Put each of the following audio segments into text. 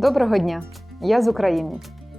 Доброго дня! Я з України.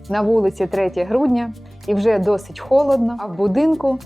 На вулиці 3 грудня і вже досить холодно, а в будинку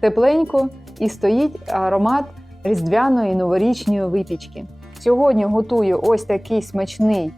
тепленько і стоїть аромат різдвяної новорічної випічки. Сьогодні готую ось такий смачний,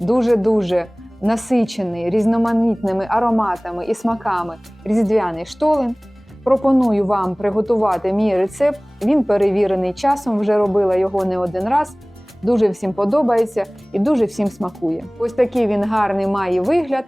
дуже-дуже насичений різноманітними ароматами і смаками різдвяний штолен. Пропоную вам приготувати мій рецепт. Він перевірений часом, вже робила його не один раз. Дуже всім подобається і дуже всім смакує. Ось такий він гарний має вигляд,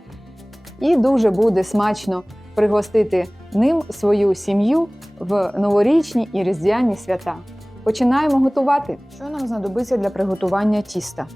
і дуже буде смачно пригостити ним свою сім'ю в новорічні і різдвяні свята. Починаємо готувати. Що нам знадобиться для приготування тіста?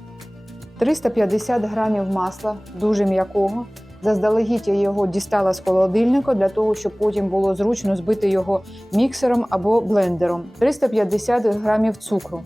350 грамів масла, дуже м'якого. Заздалегідь я його дістала з холодильника для того, щоб потім було зручно збити його міксером або блендером. 350 грамів цукру.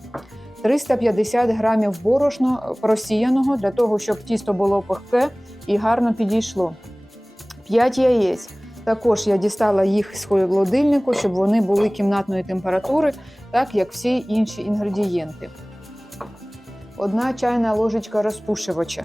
350 грамів борошна просіяного для того, щоб тісто було пухке і гарно підійшло. 5 яєць. Також я дістала їх з холодильнику, щоб вони були кімнатної температури, так як всі інші інгредієнти. Одна чайна ложечка розпушувача.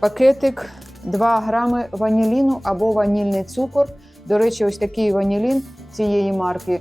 Пакетик 2 грами ваніліну або ванільний цукор. До речі, ось такий ванілін цієї марки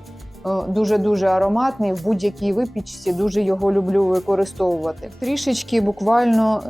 дуже-дуже ароматний. В будь-якій випічці дуже його люблю використовувати. Трішечки буквально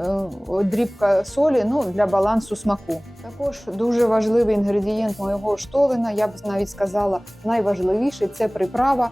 е, дрібка солі ну, для балансу смаку. Також дуже важливий інгредієнт моєго штолена, я б навіть сказала, найважливіший це приправа.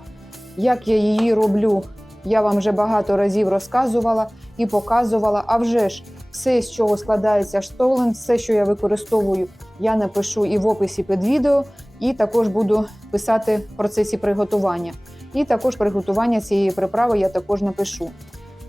Як я її роблю, я вам вже багато разів розказувала і показувала. А вже ж все, з чого складається штолен, все, що я використовую, я напишу і в описі під відео, і також буду писати в процесі приготування. І також приготування цієї приправи я також напишу.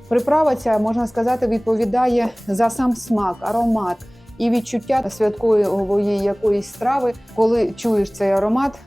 Приправа ця, можна сказати, відповідає за сам смак, аромат і відчуття святкової якоїсь страви. Коли чуєш цей аромат,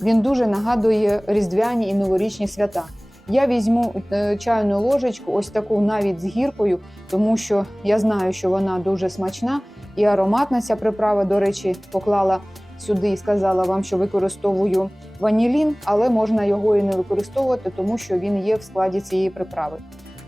він дуже нагадує різдвяні і новорічні свята. Я візьму е, чайну ложечку, ось таку навіть з гіркою, тому що я знаю, що вона дуже смачна і ароматна ця приправа. До речі, поклала сюди і сказала вам, що використовую ванілін, але можна його і не використовувати, тому що він є в складі цієї приправи.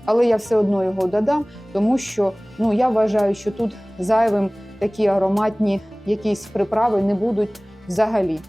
Але я все одно його додам, тому що ну я вважаю, що тут зайвим такі ароматні якісь приправи не будуть взагалі.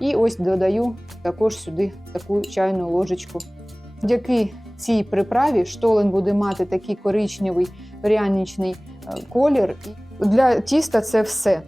І ось додаю також сюди таку чайну ложечку. Завдяки цій приправі штолен буде мати такий коричневий пряничний е, колір. Для тіста це все.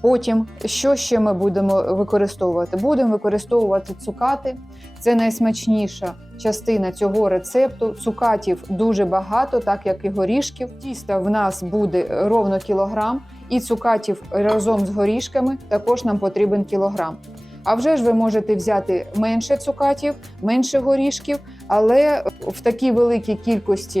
Потім, що ще ми будемо використовувати? Будемо використовувати цукати. Це найсмачніша частина цього рецепту. Цукатів дуже багато, так як і горішків. Тіста в нас буде ровно кілограм, і цукатів разом з горішками також нам потрібен кілограм. А вже ж ви можете взяти менше цукатів, менше горішків, але в такій великій кількості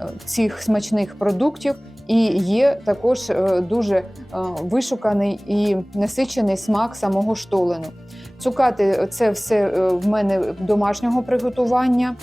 е, цих смачних продуктів і є також е, дуже е, вишуканий і насичений смак самого штолену. Цукати це все в мене домашнього приготування.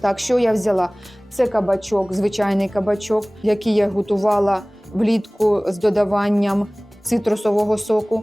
Так, що я взяла? Це кабачок, звичайний кабачок, який я готувала влітку з додаванням цитрусового соку.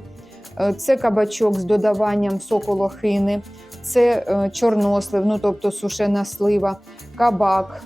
Це кабачок з додаванням соку лохини, це чорнослив, ну тобто сушена слива, кабак,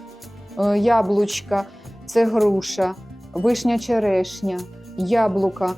яблучка, це груша, вишня черешня, яблука.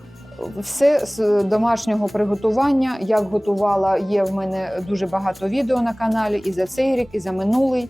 Все з домашнього приготування. Як готувала, є в мене дуже багато відео на каналі і за цей рік, і за минулий.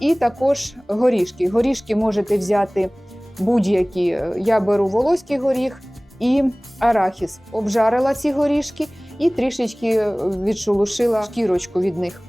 І також горішки. Горішки можете взяти будь-які. Я беру волоський горіх і арахіс. Обжарила ці горішки і трішечки відшелушила шкірочку від них.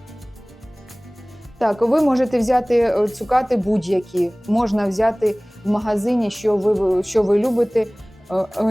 Так, ви можете взяти цукати будь-які. Можна взяти в магазині, що ви що ви любите.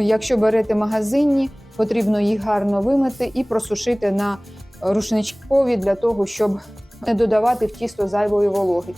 Якщо берете магазинні, потрібно їх гарно вимити і просушити на рушничкові для того, щоб не додавати в тісто зайвої вологи.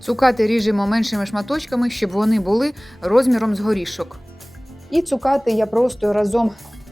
Цукати ріжемо меншими шматочками, щоб вони були розміром з горішок. І цукати я просто разом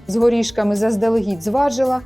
з горішками заздалегідь зважила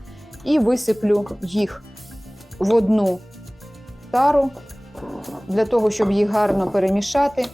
і висиплю їх в одну тару для того, щоб їх гарно перемішати.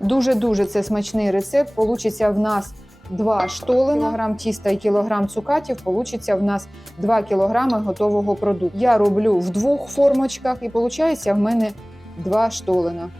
Дуже-дуже це смачний рецепт. Получиться в нас 2 штолена, кілограм тіста і кілограм цукатів. Получиться в нас 2 кілограми готового продукту. Я роблю в двох формочках, і виходить в мене 2 штолена.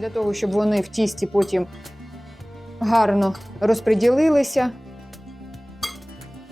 для того, щоб вони в тісті потім гарно розподілилися.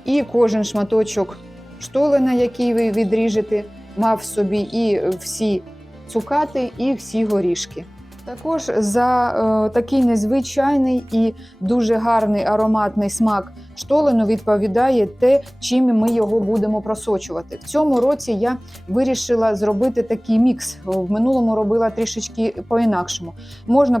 І кожен шматочок штолена, який ви відріжете, мав собі і всі цукати, і всі горішки. Також за е, такий незвичайний і дуже гарний ароматний смак штолену відповідає те, чим ми його будемо просочувати. В цьому році я вирішила зробити такий мікс. В минулому робила трішечки по-інакшому. Можна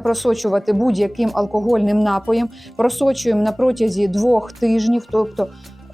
просочувати будь-яким алкогольним напоєм, просочуємо на протязі двох тижнів, тобто.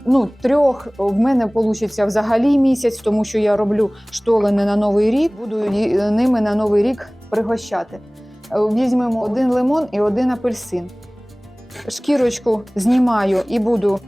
Ну, трьох в мене вийде взагалі місяць, тому що я роблю штолени на новий рік, буду ними на новий рік пригощати. Е, Візьмемо один лимон і один апельсин. Шкірочку знімаю і буду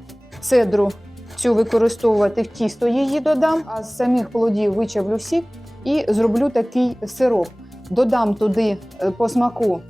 цедру цю використовувати в тісто її додам, а з самих плодів вичавлю сік і зроблю такий сироп. Додам туди е, по смаку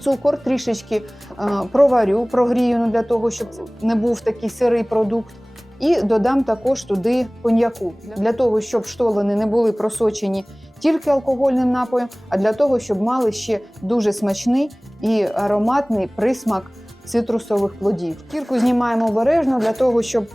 цукор, трішечки е, проварю, прогрію для того, щоб не був такий сирий продукт. І додам також туди коньяку для того, щоб штолени не були просочені тільки алкогольним напоєм, а для того, щоб мали ще дуже смачний і ароматний присмак цитрусових плодів. Кірку знімаємо обережно для того, щоб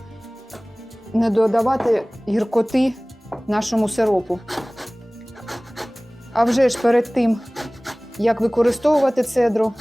не додавати гіркоти нашому сиропу. А вже ж перед тим, як використовувати цедру,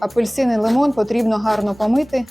апельсин лимон потрібно гарно помити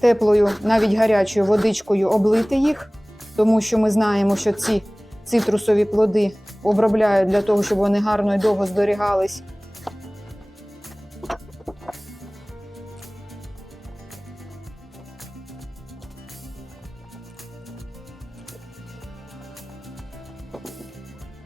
теплою, навіть гарячою водичкою облити їх, тому що ми знаємо, що ці цитрусові плоди обробляють для того, щоб вони гарно і довго зберігались.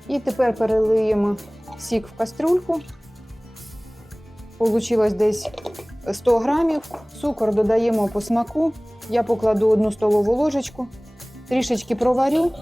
І тепер перелиємо сік в кастрюльку. Получилось десь 100 грамів. Цукор додаємо по смаку. Я покладу одну столову ложечку, трішечки проварю.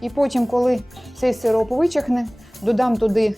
І потім, коли цей сироп вичахне, додам туди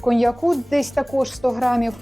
коньяку, десь також 100 грамів,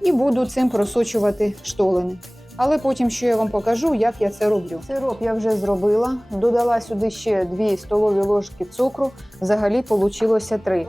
і буду цим просочувати штолени. Але потім ще я вам покажу, як я це роблю. Сироп я вже зробила, додала сюди ще 2 столові ложки цукру. Взагалі вийшло 3.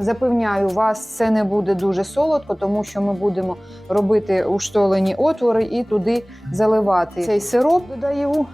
Запевняю вас, це не буде дуже солодко, тому що ми будемо робити у штолені отвори і туди заливати цей сироп. Додаю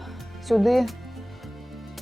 сюди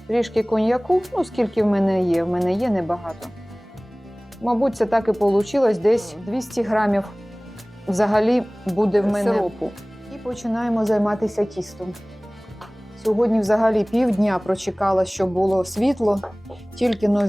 трішки коньяку, ну скільки в мене є. В мене є небагато. Мабуть, це так і вийшло. Десь 200 грамів взагалі буде в мене сиропу. Починаємо займатися тістом. Сьогодні взагалі півдня прочекала, щоб було світло, тільки но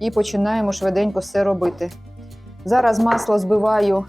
і починаємо швиденько все робити. Зараз масло збиваю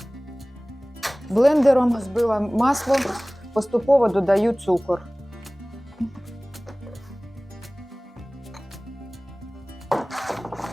блендером, збила масло, поступово додаю цукор.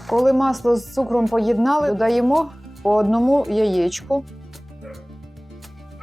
Коли масло з цукром поєднали, додаємо по одному яєчку,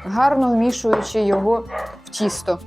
гарно вмішуючи його в тісто.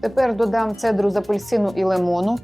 Тепер додам цедру з апельсину і лимону.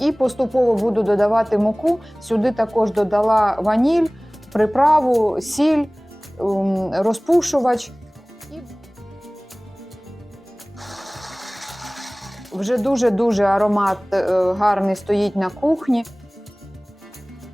І поступово буду додавати муку. Сюди також додала ваніль, приправу, сіль, розпушувач. І Вже дуже-дуже аромат е, гарний стоїть на кухні.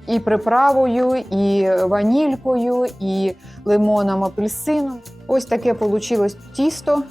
І приправою, і ванількою, і лимоном, апельсином. Ось таке вийшло тісто,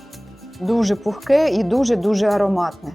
дуже пухке і дуже-дуже ароматне.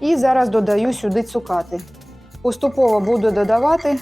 І зараз додаю сюди цукати. Поступово буду додавати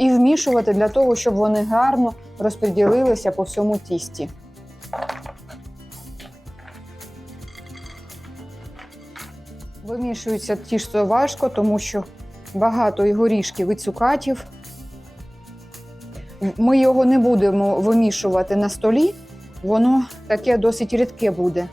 і вмішувати для того, щоб вони гарно розподілилися по всьому тісті. Вимішується тісто важко, тому що багато і горішків, і цукатів. Ми його не будемо вимішувати на столі, воно таке досить рідке буде.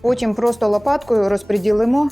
Потім просто лопаткою розподілимо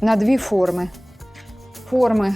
на дві форми. Форми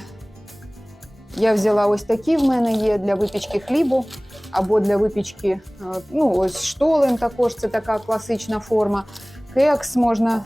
я взяла ось такі в мене є для випічки хлібу або для випічки, е, ну, ось штолен також це така класична форма. Кекс можна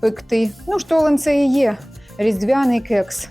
пекти. Ну, штолен це і є різдвяний кекс.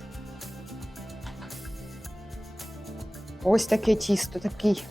Ось таке тісто, такий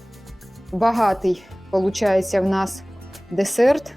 багатий, виходить, в нас десерт,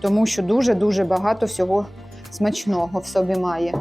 тому що дуже-дуже багато всього смачного в собі має.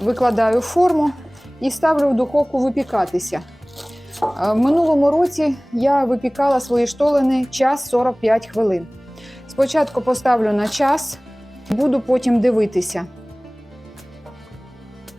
Викладаю форму і ставлю в духовку випікатися. Е, В минулому році я випікала свої штолени час 45 хвилин. Спочатку поставлю на час, буду потім дивитися,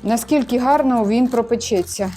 наскільки гарно він пропечеться.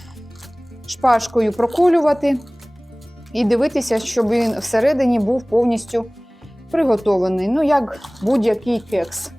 Шпажкою проколювати і дивитися, щоб він всередині був повністю приготований. Ну, як будь-який кекс.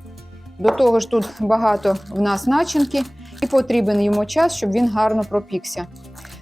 До того ж, тут багато в нас начинки, і потрібен йому час, щоб він гарно пропікся.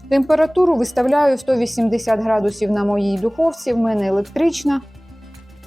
Температуру виставляю 180 градусів на моїй духовці. В мене електрична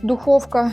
духовка.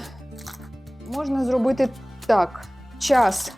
Можна зробити так: час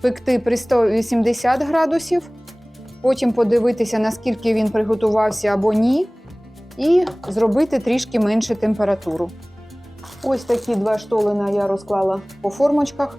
пекти при 180 градусів, потім подивитися, наскільки він приготувався або ні, і зробити трішки менше температуру. Ось такі два штолена я розклала по формочках.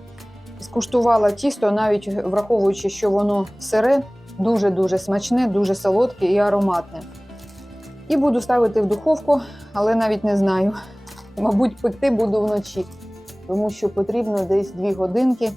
Скуштувала тісто, навіть враховуючи, що воно сире, дуже-дуже смачне, дуже солодке і ароматне. І буду ставити в духовку, але навіть не знаю. Мабуть, пекти буду вночі, тому що потрібно десь 2 годинки,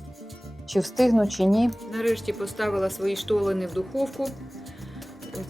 чи встигну, чи ні. Нарешті поставила свої штолени в духовку.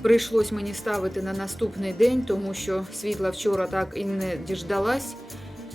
Прийшлось мені ставити на наступний день, тому що світла вчора так і не діждалась,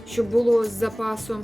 щоб було з запасом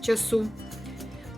часу.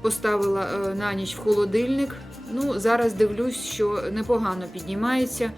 Поставила е, на ніч в холодильник. Ну, зараз дивлюсь, що непогано піднімається.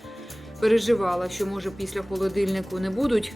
Переживала, що може після холодильнику не будуть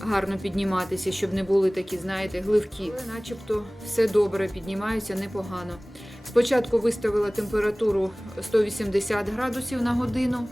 гарно підніматися, щоб не були такі, знаєте, гливкі. Але начебто все добре, піднімаються непогано. Спочатку виставила температуру 180 градусів на годину,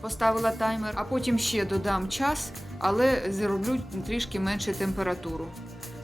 поставила таймер, а потім ще додам час, але зроблю трішки менше температуру.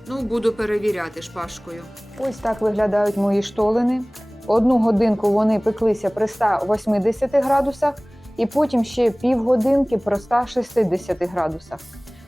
Ну, буду перевіряти шпажкою. Ось так виглядають мої штолени. Одну годинку вони пеклися при 180 градусах, і потім ще півгодинки при 160 градусах.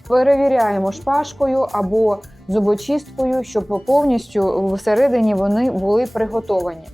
Перевіряємо шпажкою або зубочисткою, щоб повністю всередині вони були приготовані.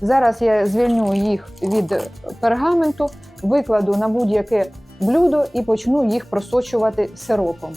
Зараз я звільню їх від пергаменту, викладу на будь-яке блюдо і почну їх просочувати сиропом.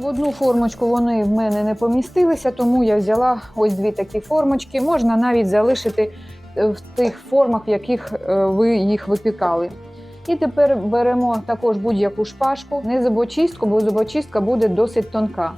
В одну формочку вони в мене не помістилися, тому я взяла ось дві такі формочки. Можна навіть залишити е, в тих формах, в яких е, ви їх випікали. І тепер беремо також будь-яку шпажку, не зубочистку, бо зубочистка буде досить тонка.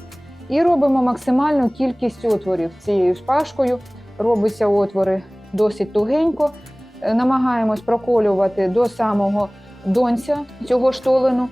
І робимо максимальну кількість отворів цією шпажкою. Робиться отвори досить тугенько. Е, Намагаємось проколювати до самого донця цього штолену,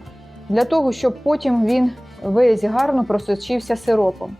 для того, щоб потім він весь гарно просочився сиропом.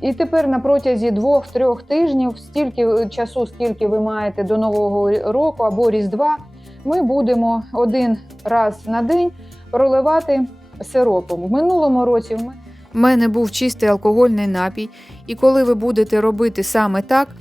І тепер на протязі двох-трьох тижнів, стільки часу, скільки ви маєте до Нового року або Різдва, ми будемо один раз на день проливати сиропом. В минулому році ми У мене був чистий алкогольний напій, і коли ви будете робити саме так, е,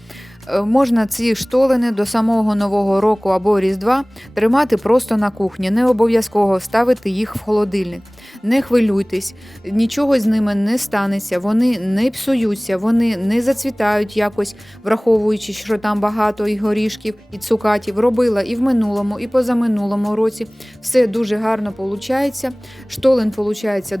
можна ці штолени до самого нового року або Різдва тримати просто на кухні, не обов'язково ставити їх в холодильник. Не хвилюйтесь, нічого з ними не станеться, вони не псуються, вони не зацвітають якось, враховуючи, що там багато і горішків, і цукатів. Робила і в минулому, і позаминулому році. Все дуже гарно виходить. Штолен виходить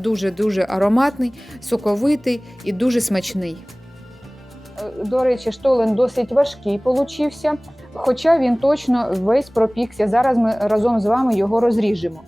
дуже-дуже ароматний, соковитий і дуже смачний. Е, До речі, штолен досить важкий получився, хоча він точно весь пропікся. Зараз ми разом з вами його розріжемо.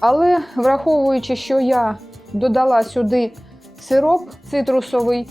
Але враховуючи, що я додала сюди сироп цитрусовий,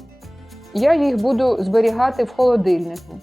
я їх буду зберігати в холодильнику.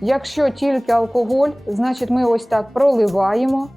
Якщо тільки алкоголь, значить ми ось так проливаємо,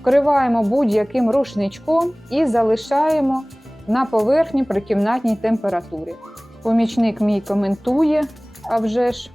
вкриваємо будь-яким рушничком і залишаємо на поверхні при кімнатній температурі. Помічник мій коментує, а вже ж.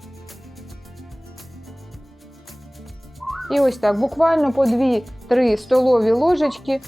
І ось так, буквально по 2-3 столові ложечки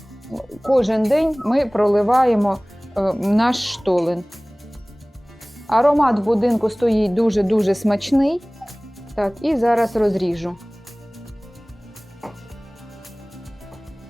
кожен день ми проливаємо е, наш штолен. Аромат в будинку стоїть дуже-дуже смачний. Так, і зараз розріжу.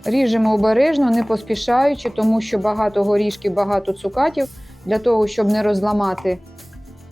Ріжемо обережно, не поспішаючи, тому що багато горішків, багато цукатів. Для того, щоб не розламати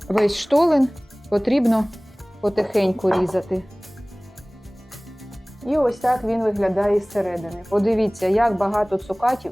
весь штолен, потрібно потихеньку різати. І ось так він виглядає зсередини. Подивіться, як багато цукатів,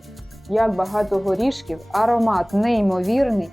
як багато горішків, аромат неймовірний,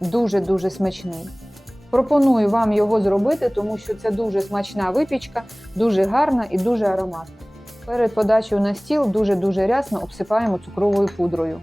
дуже-дуже смачний. Пропоную вам його зробити, тому що це дуже смачна випічка, дуже гарна і дуже ароматна. Перед подачею на стіл дуже-дуже рясно обсипаємо цукровою пудрою.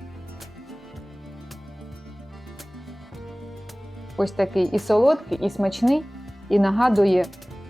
Ось такий і солодкий, і смачний, і нагадує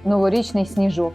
новорічний сніжок.